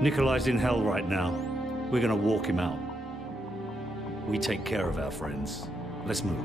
Nikolai's in hell right now. We're gonna walk him out. We take care of our friends. Let's move.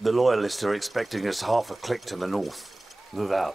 The Loyalists are expecting us half a click to the north. Move out.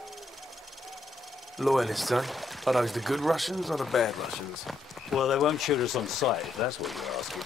Loyalists, eh? Are those the good Russians or the bad Russians? Well, they won't shoot us on sight, if that's what you're asking.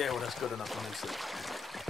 Yeah, well, that's good enough for me, sir.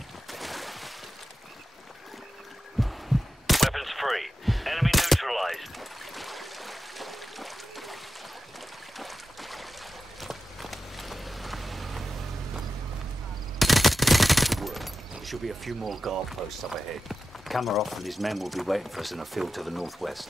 Should be a few more guard posts up ahead. Kamarov and his men will be waiting for us in a field to the northwest.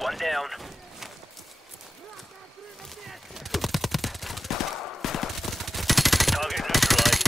One down. Target neutralized.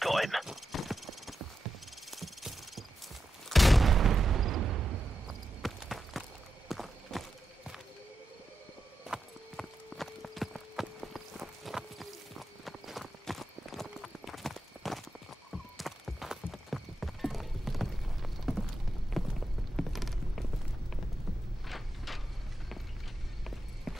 Got him.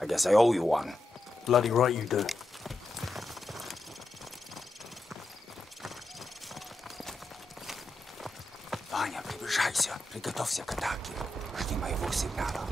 I guess I owe you one. Bloody right you do. Ваня, приближайся. Приготовься к атаке. Жди моего сигнала.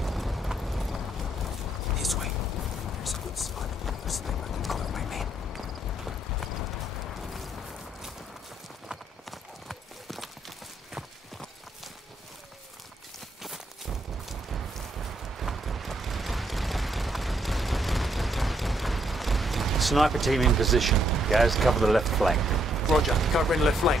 Sniper team in position. Guys, cover the left flank. Roger, covering left flank.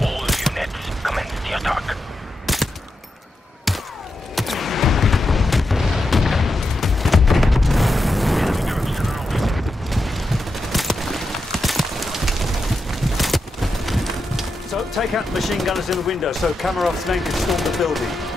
All units, commence the attack. Enemy troops to the north. So take out the machine gunners in the window so Kamarov's men can storm the building.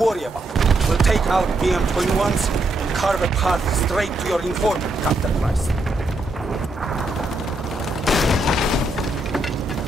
Worry about. We'll take out BM-21s and carve a path straight to your informant, Captain Price.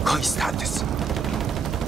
Какой статус?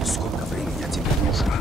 Сколько времени тебе нужно?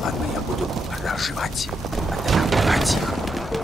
Ладно, я буду разжевать, а ты набрать их.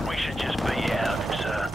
We should just be out, sir.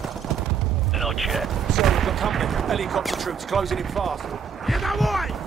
Not yet. Sir, we've got company. Helicopter troops closing in fast. Рядовой! Давай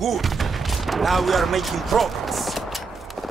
Good. Now we are making progress.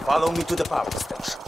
Follow me to the power station.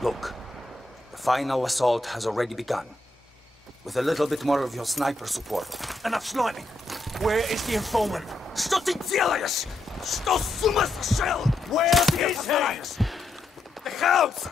Look, the final assault has already begun. With a little bit more of your sniper support, Enough sniping. Where is the informant? Что ты делаешь? Что с ума сошел? Where Ты is he? повторяешь? The house!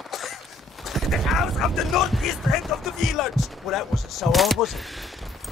The house of the northeast end of the village! Well, that wasn't so hard, was it?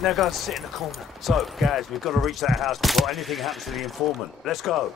Now go and sit in the corner. So, Gaz, we've got to reach that house before anything happens to the informant. Let's go.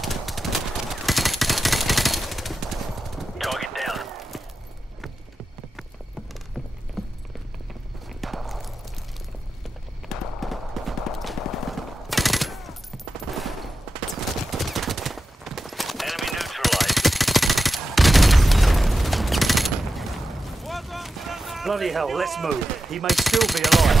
Bloody hell, let's move. He may still be alive.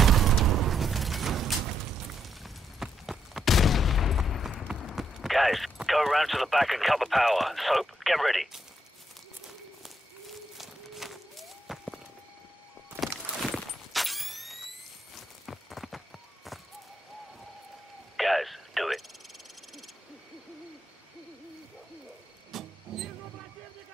Guys, go around to the back and cut the power. Soap, get ready.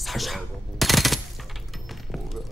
Саша. Ура,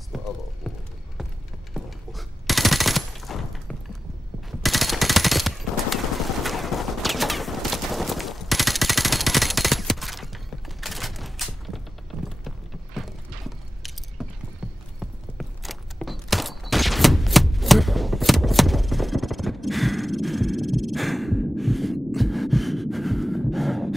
слава Богу.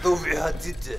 Что вы хотите?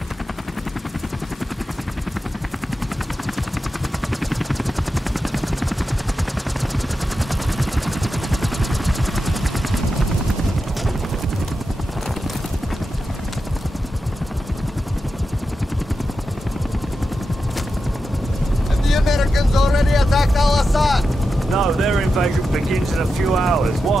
Oh, no, their invasion begins in a few hours. Why?